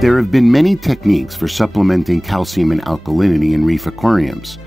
There have been many techniques for supplementing calcium and alkalinity in reef aquariums.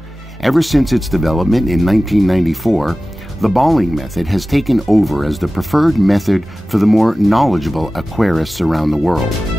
Ever since its development in 1994, the Balling method has taken over as the preferred method for the more knowledgeable aquarists around the world.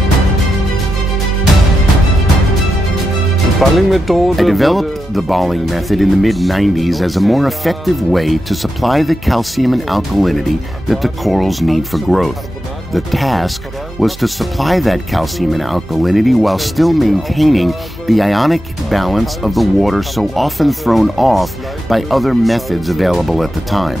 I developed the Balling method in the mid 90s as a more effective way to supply the calcium and alkalinity that the corals need for growth. The task was to supply that calcium and alkalinity while still maintaining the ionic balance of the water so often thrown off by other methods available at the time.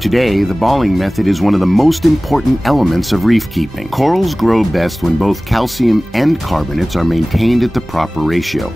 Today, the balling method is one of the most important elements of reef keeping. Corals grow best when both calcium and carbonates are maintained at the proper ratio.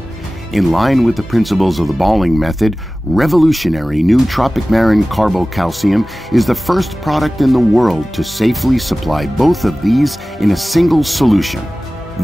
In line with the principles of the balling method, revolutionary new Tropic Marin Carbocalcium is the first product in the world to safely supply both of these in a single solution.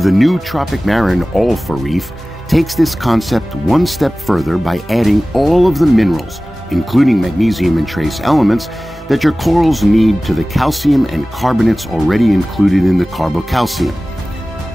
The new Tropic Marin All for Reef takes this concept one step further by adding all of the minerals, including magnesium and trace elements, that your corals need to the calcium and carbonates already included in the carbocalcium.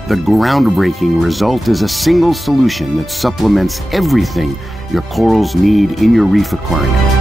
The groundbreaking result is a single solution that supplements everything your corals need in your reef aquarium.